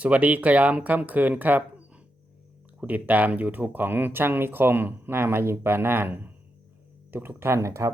สวัสดีกยามค่ำคืนครับ ผู้ติดตาม YouTube ของช่างนิคม หน้ามายิงปาน่าน ทุกๆทท่านนะครับ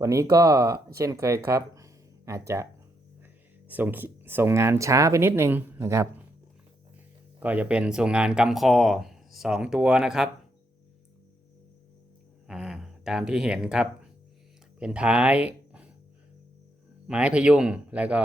วันนี้ก็เช่นเคยครับ อาจจะส่งส่งงานช้าไปนิดนึงนะครับ ก็จะเป็นส่งงานกำคอ 2 ตัวนะครับาตามที่เห็นครับ เป็นท้าย ไม้พยุงแล้วก็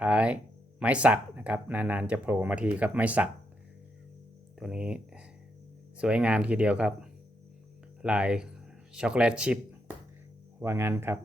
ท้าย ไม้สักนะครับนานๆจะโผล่มาทีครับไม้สัก ตัวนี้สวยงามทีเดียวครับ ลายช็อกโกแลตชิพว่างั้นครับ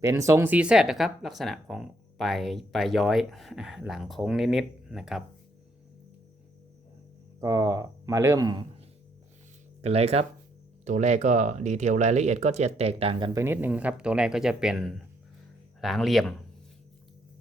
เป็นทรงซีแซดนะครับ ลักษณะของปลายปลายย้อยหลังโค้งนิดๆนะครับ ก็มาเริ่มกันเลยครับ ตัวแรกก็ดีเทลรายละเอียดก็จะแตกต่างกันไปนิดนึงครับ ตัวแรกก็จะเป็นหลางเหลี่ยม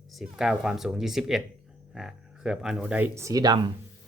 19 ความสูง 21อะเคลือบอโนไดสีด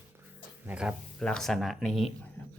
ำนะครับ ลักษณะนี้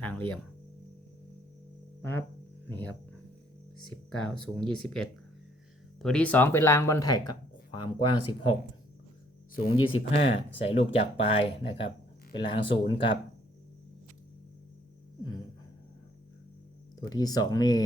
หลางเหลี่ยมปั๊บนี่ครับ 19 สูง 21 ตัวที่ 2 เป็นรางบอลแท็กความกว้าง 16 สูง 25 ใส่ลูกจากปลายนะครับ เป็นรางศูนย์ครับ ตัวที่ 2 นี่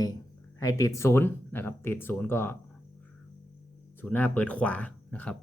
ให้ติดศูนย์นะครับ ติดศูนย์ก็ศูนย์หน้าเปิดขวานะครับ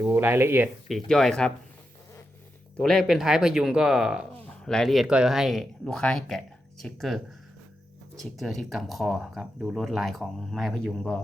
ดูรายละเอียดปีกย่อยครับ ตัวแรกเป็นท้ายพยุงก็รายละเอียดก็จะให้ลูกค้าให้แกะเช็คเกอร์เช็คเกอร์ที่กำคอครับ ดูลวดลายของไม้พยุงก็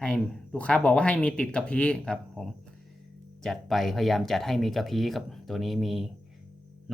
ให้ลูกค้าบอกว่าให้มีติดกระพี้ครับ ผมจัดไปพยายามจัดให้มีกระพี้ครับตัวนี้มี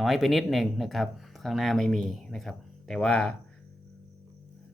น้อยไปนิดหนึ่งนะครับ ข้างหน้าไม่มีนะครับ แต่ว่า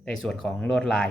ในส่วนของลวดลาย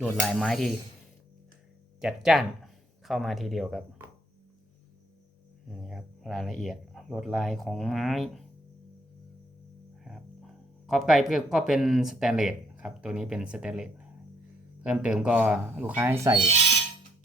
ลวดลายไม้ที่จัดจ้าน เข้ามาทีเดียวครับนี่ครับรายละเอียดลวดลายของไม้ครับขอบไก่ก็เป็นสแตนเลสครับตัวนี้เป็นสแตนเลสเพิ่มเติมก็ลูกค้าให้ใส่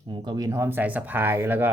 หูกระวินพร้อมใส่สะพายแล้วก็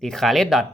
ติดขาเลดดอท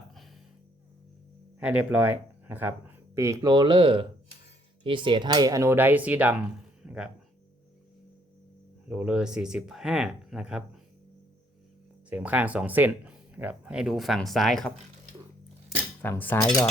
ให้เรียบร้อยนะครับ ปีกโรลเลอร์พิเศษให้อโนไดซ์สีดำนะครับโรลเลอร์45 นะครับ เสริมข้าง2เส้นครับให้ดูฝั่งซ้ายครับ ฝั่งซ้ายก็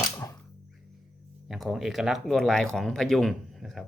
อย่างของเอกลักษณ์ลวดลายของพยุงนะครับ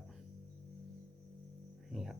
นี่ครับ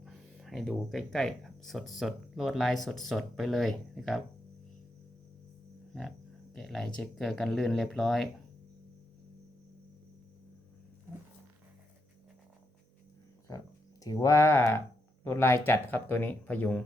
ให้ดูใกล้ๆครับสดสดลวดลายสดสดไปเลยนะครับนะครับแกะลายเช็คเกอร์กันลื่นเรียบร้อยครับถือว่าลวดลายจัดครับตัวนี้พยุง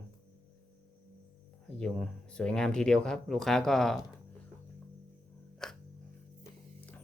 ยุงสวยงามทีเดียวครับ ลูกค้าก็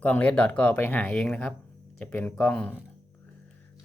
กล้องเลดดอทก็ไปหาเองนะครับ จะเป็นกล้อง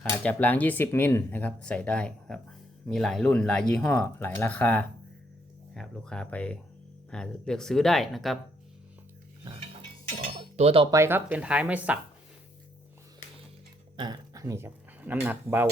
ขาจับล้าง 20 มิลนะครับ ใส่ได้ครับ มีหลายรุ่นหลายยี่ห้อ หลายราคาครับลูกค้าไปหาเลือกซื้อได้นะครับ ตัวต่อไปครับเป็นท้ายไม้สักอ่านี่ครับน้ำหนักเบา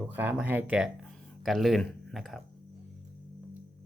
ลูกค้ามาให้แกะกันลื่นนะครับ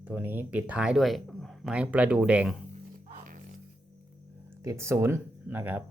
ตัวนี้ปิดท้ายด้วยไม้ประดูแดง ติดศูนย์นะครับ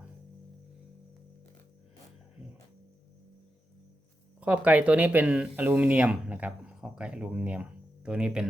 ครอบไก่ตัวนี้เป็นอลูมิเนียมนะครับครอบไก่อลูมิเนียม ตัวนี้เป็น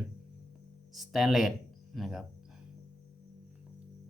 สแตนเลสนะครับ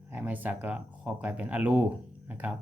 ให้ไม่สักก็ครอบไก่เป็นอลูนะครับ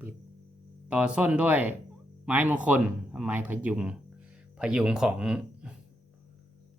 ปิดต่อส้นด้วยไม้มงคลไม้พยุงพยุงของ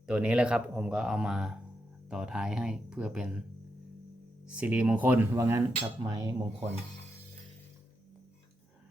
ตัวนี้แหละครับ ผมก็เอามาต่อท้ายให้เพื่อเป็นสิริมงคลว่างั้นครับไม้มงคล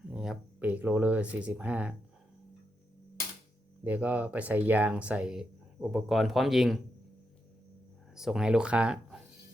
นี่ครับปีกโรเลอร์45 เดี๋ยวก็ไปใส่ยางใส่อุปกรณ์พร้อมยิง ส่งให้ลูกค้า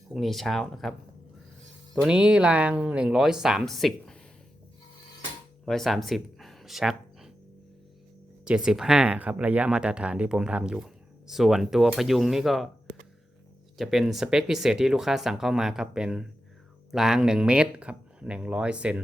พรุ่งนี้เช้านะครับ ตัวนี้ราง 130 130 ชัก 75 ครับ ระยะมาตรฐานที่ผมทำอยู่ ส่วนตัวพยุงนี่ก็จะเป็นสเปคพิเศษที่ลูกค้าสั่งเข้ามาครับเป็นราง 1 เมตรครับ100เซน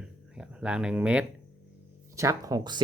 ราง 1 เมตร ชัก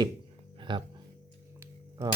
60ครับก็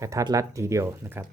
กระทัดรัดทีเดียวนะครับ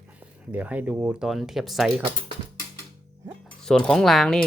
เดี๋ยวให้ดูตอนเทียบไซส์ครับ ส่วนของรางนี่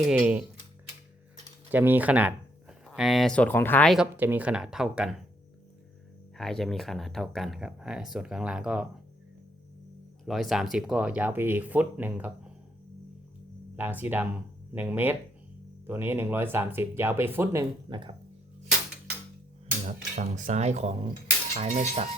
จะมีขนาดเอ่อส่วนของท้ายครับจะมีขนาดเท่ากันท้ายจะมีขนาดเท่ากันครับอ่าส่วนกลางรางก็ ร้อยสามสิบก็ยาวไปอีกฟุตหนึ่งครับรางสีดำหนึ่งเมตร ตัวนี้หนึ่งร้อยสามสิบยาวไปฟุตหนึ่งนะครับนี่ครับฝั่งซ้ายของท้ายไม่สัก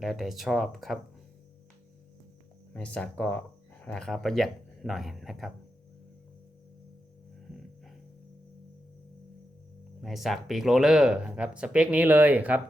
แล้วแต่ชอบครับไม่สักก็ราคาประหยัดหน่อยนะครับไม่สักปีกโรเลอร์นะครับสเปคนี้เลยครับ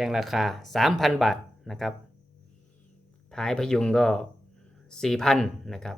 จ้งราคา 3,000 บาทนะครับ ท้ายพยุงก็ 4,000 นะครับ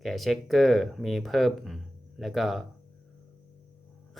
แกะเช็คเกอร์มีเพิ่ม แล้วก็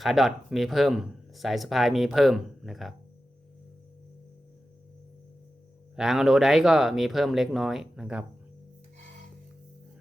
ขาดอทมีเพิ่ม สายสะพายมีเพิ่มนะครับรางอโดไดก็มีเพิ่มเล็กน้อยนะครับ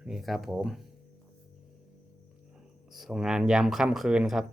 นี่ครับผม ส่งงานยามค่ำคืนครับ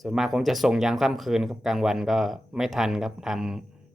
ส่วนมากผมจะส่งยามค่ำคืนครับกลางวันก็ไม่ทันครับท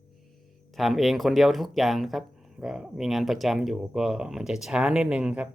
ำทำเองคนเดียวทุกอย่างนะครับ ก็มีงานประจำอยู่ก็มันจะช้านิดนึงครับ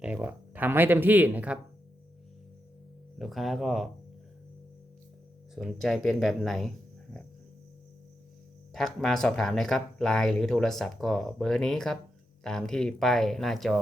แต่ก็ทำให้เต็มที่นะครับ ลูกค้าก็ สนใจเป็นแบบไหนนะครับทักมาสอบถามนะครับไลน์หรือโทรศัพท์ก็เบอร์นี้ครับ ตามที่ป้ายหน้าจอ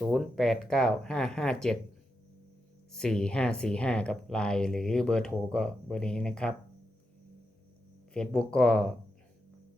089557 4 5 4 5 กับไลน์หรือเบอร์โทรก็เบอร์นี้นะครับ Facebook ก็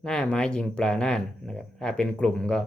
หน้าไม้ยิงปลาน่านนะครับ ถ้าเป็นกลุ่มก็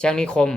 ช่างนิคม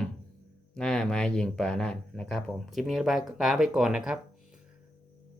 หน้าไม้ยิงปลาน่านนะครับผม คลิปนี้ลาไปก่อนนะครับ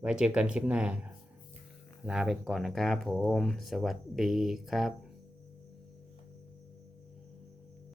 ไว้เจอกันคลิปหน้า ลาไปก่อนนะครับผม สวัสดีครับ